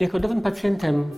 Rekordowym pacjentem,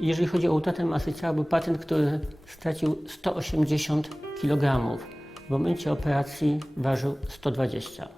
jeżeli chodzi o utratę masy ciała, był pacjent, który stracił 180 kg. W momencie operacji ważył 120,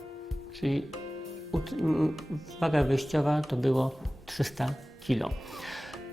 czyli waga wyjściowa to było 300 kg.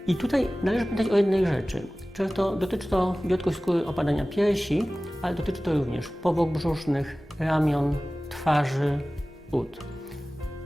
I tutaj należy pamiętać o jednej rzeczy. Często dotyczy to biotków skóry opadania piersi, ale dotyczy to również powłok brzusznych, ramion, twarzy, ud.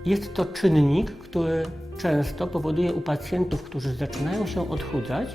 Jest to czynnik, który często powoduje u pacjentów, którzy zaczynają się odchudzać,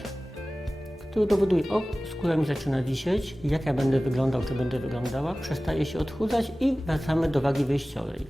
który powoduje, o, skóra mi zaczyna wisieć, jak ja będę wyglądał, czy będę wyglądała, przestaje się odchudzać i wracamy do wagi wyjściowej.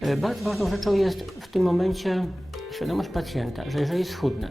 E, Bardzo ważną rzeczą jest w tym momencie świadomość pacjenta, że jeżeli schudnę,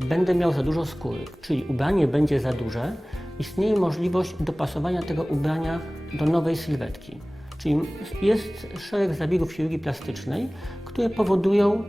będę miał za dużo skóry, czyli ubranie będzie za duże, istnieje możliwość dopasowania tego ubrania do nowej sylwetki. Czyli jest szereg zabiegów chirurgii plastycznej, które powodują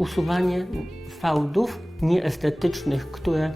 usuwanie fałdów nieestetycznych, które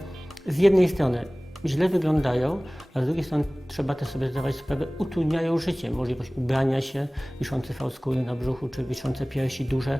z jednej strony źle wyglądają, a z drugiej strony trzeba też sobie zdawać sprawę, utrudniają życie. Możliwość ubrania się, wiszący fał skóry na brzuchu czy wiszące piersi duże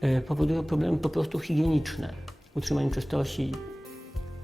e, powodują problemy po prostu higieniczne. Utrzymanie czystości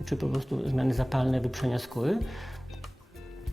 czy po prostu zmiany zapalne, wyprzenia skóry.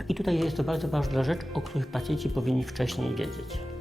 I tutaj jest to bardzo ważna rzecz, o których pacjenci powinni wcześniej wiedzieć.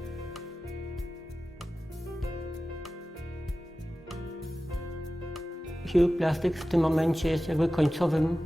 Plastyk w tym momencie jest jakby końcowym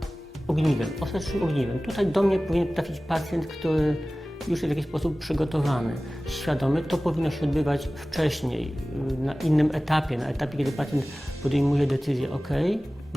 ogniwem, ostatecznym ogniwem. Tutaj do mnie powinien trafić pacjent, który już jest w jakiś sposób przygotowany, świadomy. To powinno się odbywać wcześniej, y, na innym etapie, na etapie, kiedy pacjent podejmuje decyzję, ok,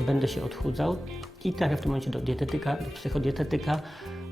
będę się odchudzał i trafia w tym momencie do dietetyka, do psychodietetyka,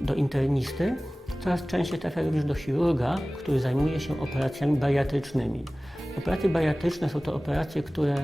do internisty. Coraz częściej trafia również do chirurga, który zajmuje się operacjami bariatrycznymi. Operacje bariatryczne są to operacje, które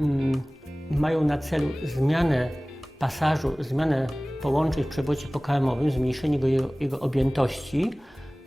mm, mają na celu zmianę pasażu, zmianę połączeń w przewodzie pokarmowym, zmniejszenie go, jego, jego objętości,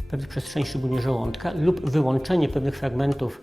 pewnych przestrzeni, szczególnie żołądka, lub wyłączenie pewnych fragmentów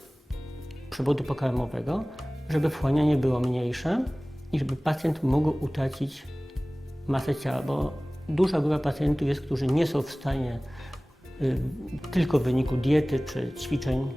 przewodu pokarmowego, żeby wchłanianie było mniejsze i żeby pacjent mógł utracić masę ciała, bo duża grupa pacjentów jest, którzy nie są w stanie y, tylko w wyniku diety czy ćwiczeń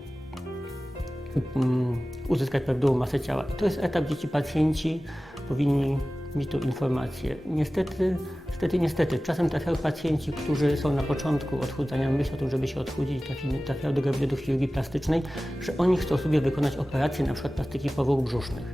mm, uzyskać prawidłową masę ciała. I to jest etap, gdzie ci pacjenci powinni mieć tą informację. Niestety, niestety, niestety, czasem trafiają pacjenci, którzy są na początku odchudzania, myślą o tym, żeby się odchudzić, trafi- trafiają do gabinetów chirurgii plastycznej, że oni chcą sobie wykonać operację, na przykład plastyki powłok brzusznych.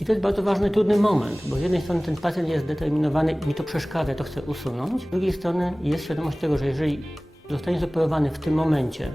I to jest bardzo ważny, trudny moment, bo z jednej strony ten pacjent jest zdeterminowany, mi to przeszkadza, to chce usunąć, z drugiej strony jest świadomość tego, że jeżeli zostanie zoperowany w tym momencie,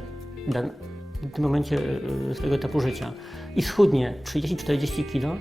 w tym momencie y, swojego etapu życia i schudnie 30-40 kg,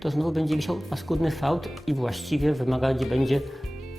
to znowu będzie wisiał paskudny fałd i właściwie wymagać będzie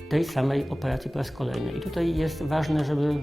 tej samej operacji po raz kolejny. I tutaj jest ważne, żeby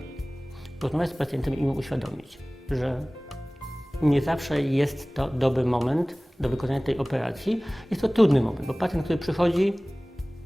porozmawiać z pacjentem i mu uświadomić, że nie zawsze jest to dobry moment do wykonania tej operacji. Jest to trudny moment, bo pacjent, który przychodzi,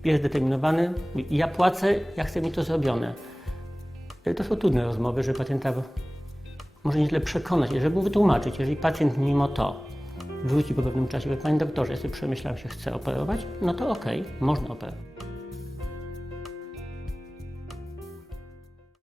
jest zdeterminowany, mówi, ja płacę, ja chcę mieć to zrobione. To są trudne rozmowy, że pacjenta może nieźle przekonać, żeby mu wytłumaczyć, jeżeli pacjent mimo to wróci po pewnym czasie, powie, panie doktorze, ja sobie przemyślałem się, chcę operować, no to okej, można operować.